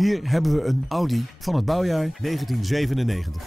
Hier hebben we een Audi van het bouwjaar 1997.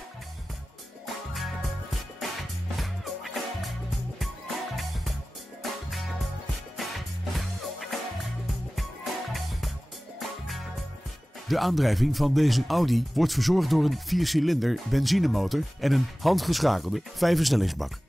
De aandrijving van deze Audi wordt verzorgd door een 4-cilinder benzinemotor en een handgeschakelde vijfversnellingsbak.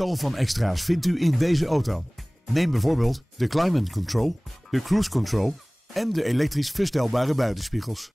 Tal van extra's vindt u in deze auto. Neem bijvoorbeeld de climate control, de cruise control en de elektrisch verstelbare buitenspiegels.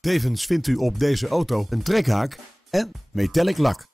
Tevens vindt u op deze auto een trekhaak en metallic lak.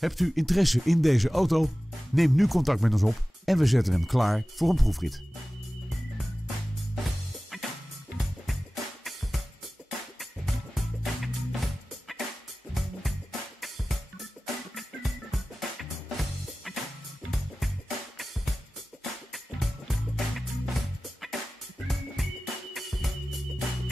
Hebt u interesse in deze auto? Neem nu contact met ons op en we zetten hem klaar voor een proefrit.